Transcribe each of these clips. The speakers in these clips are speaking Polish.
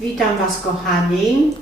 Witam Was kochani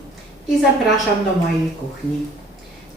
i zapraszam do mojej kuchni.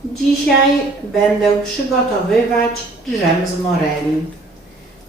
Dzisiaj będę przygotowywać drzem z moreli.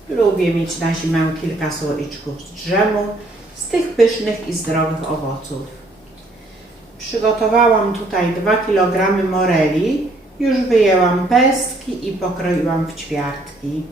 Lubię mieć na zimę kilka słoiczków z drzemu, z tych pysznych i zdrowych owoców. Przygotowałam tutaj 2 kg moreli. Już wyjęłam pestki i pokroiłam w ćwiartki.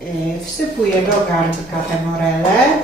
Yy, Wsypuję do garnka te morele.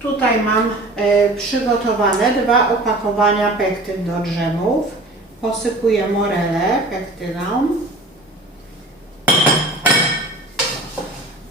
Tutaj mam e, przygotowane dwa opakowania pektyn do drzemów. Posypuję morele pektyną.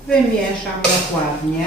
Wymieszam dokładnie.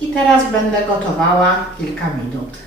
I teraz będę gotowała kilka minut.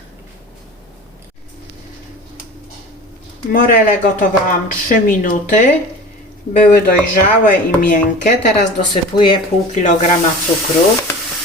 Morele gotowałam 3 minuty. Były dojrzałe i miękkie. Teraz dosypuję pół kilograma cukru.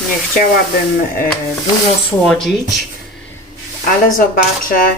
Nie chciałabym e, dużo słodzić, ale zobaczę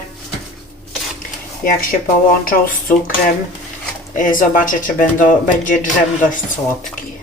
jak się połączą z cukrem. E, Zobaczę czy będą, będzie drzem dość słodki.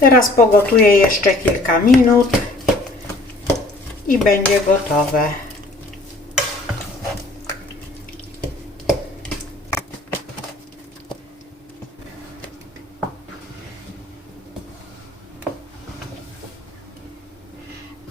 Teraz pogotuję jeszcze kilka minut i będzie gotowe.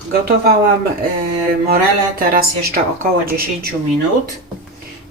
Gotowałam y, morele teraz jeszcze około 10 minut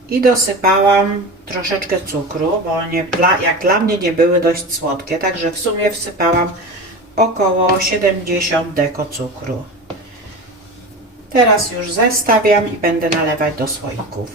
i dosypałam troszeczkę cukru, bo nie, jak dla mnie nie były dość słodkie, także w sumie wsypałam około 70 deko cukru. Teraz już zestawiam i będę nalewać do słoików.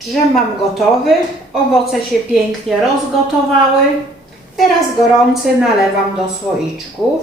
Drzem mam gotowy, owoce się pięknie rozgotowały. Teraz gorący nalewam do słoiczków.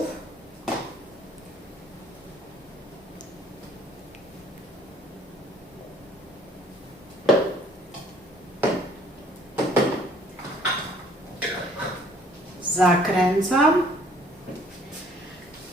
Zakręcam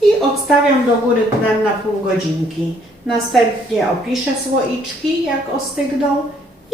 i odstawiam do góry dnem na pół godzinki. Następnie opiszę słoiczki, jak ostygną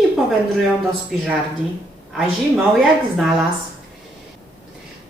i powędrują do spiżarni. A zimą jak znalazł.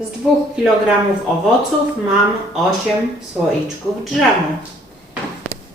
Z 2 kg owoców mam 8 słoiczków drzemu.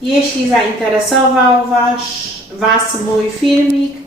Jeśli zainteresował was, was mój filmik,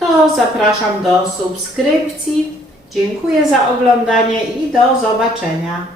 to zapraszam do subskrypcji. Dziękuję za oglądanie i do zobaczenia.